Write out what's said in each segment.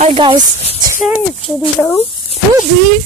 Hi guys, today's video will be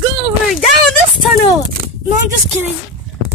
going down this tunnel. No, I'm just kidding.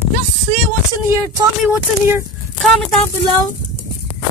Just see what's in here. Tell me what's in here. Comment down below.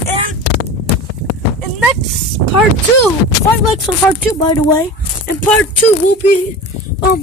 And in next part two, five likes for part two, by the way. In part two, we'll be um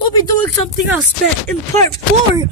we'll be doing something else. But in part four,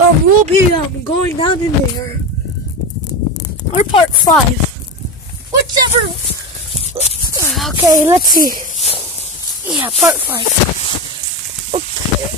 um we'll be um going down in there. Or part five, whichever. Okay, let's see. Yeah, part five. Okay.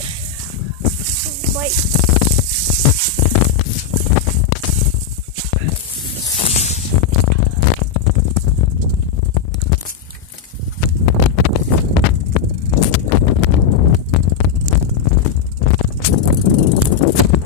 Wait.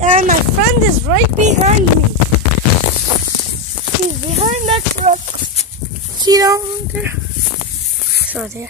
And my friend is right behind me. He's behind that truck. See down there? So there.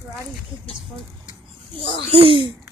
Karate kick is fun.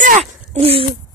Ah!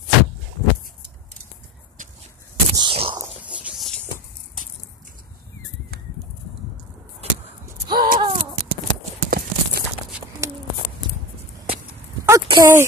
Okay,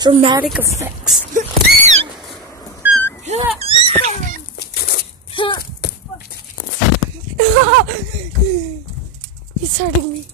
dramatic effects. He's hurting me.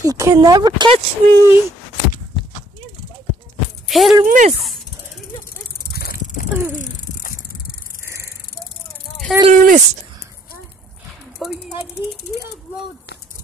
He can never catch me. Hit or miss. Hit or miss.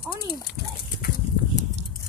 Like he, he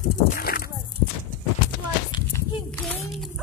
uploads only like, like games.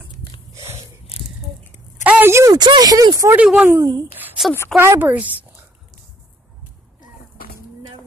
Hey, you try hitting 41 subscribers. Never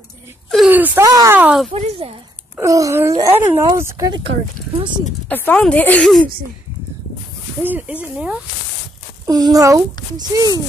did. Stop. What is that? Uh, I don't know. It's a credit card. Let me see. I found it. Is it is it now? no, Let me see.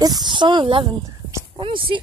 It's on 11. Let me see.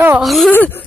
Oh.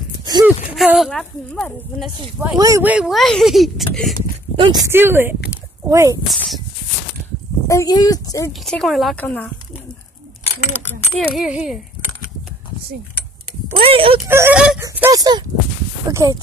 Wait, wait, wait. Don't steal it. Wait. Uh, You, you take my lock on that. Here, here, here. Let's see. Wait, okay. Uh, uh, that's a. Okay.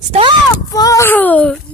Stop! Oh,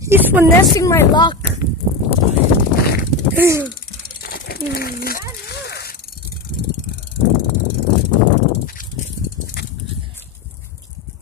he's finessing my lock. Hmm.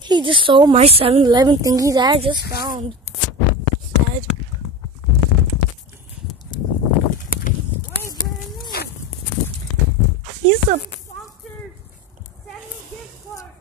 He just sold my 7 Eleven thingies that I just found. Sad. He's a. Sponsor, send me gift card.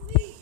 Please.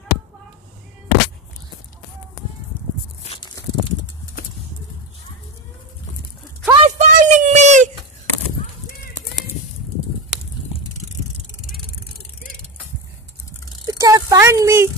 No boxes. Try finding me! You can't find me.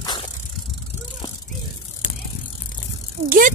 Get,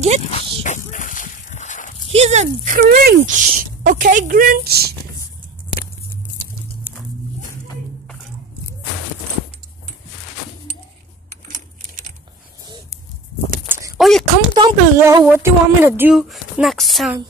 get. He's a Grinch. Okay, Grinch. Oh yeah, comment down below what do you want me to do next time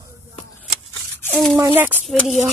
in my next video.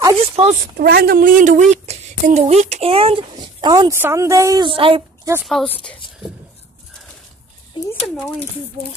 I just post randomly in the week, in the weekend, on Sundays. I just post. He's annoying people.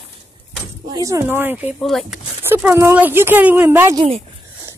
He's annoying people, like super annoying. Like you can't even imagine it.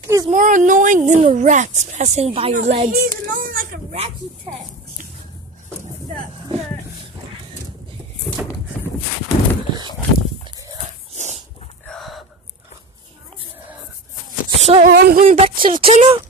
He's more annoying than the rats passing by your legs. He's annoying like a ratchet tech. The, the, So I'm going back to the tunnel.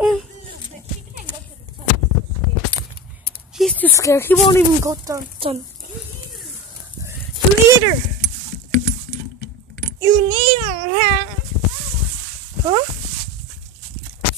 Mm, the she can't go to the top. He's too scared. He won't even go down the tunnel. You need her. You need her. Huh?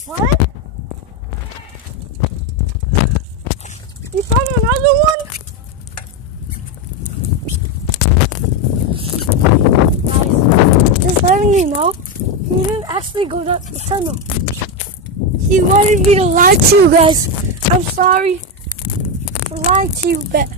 What? You found another one? Guys, just letting you know, he didn't actually go down the tunnel. He wanted me to lie to you guys. I'm sorry for lying to you, but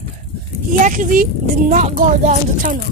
he actually did not go down the tunnel.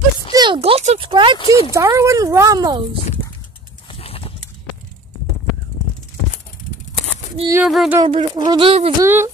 But still, go subscribe to Darwin Ramos. Uh,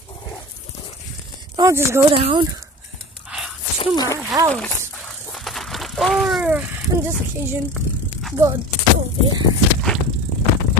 I'll just go down to my house. Or on this occasion, go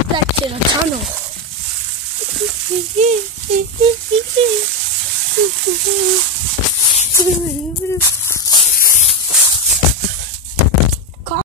back to the tunnel. hi, hi, hi, hi.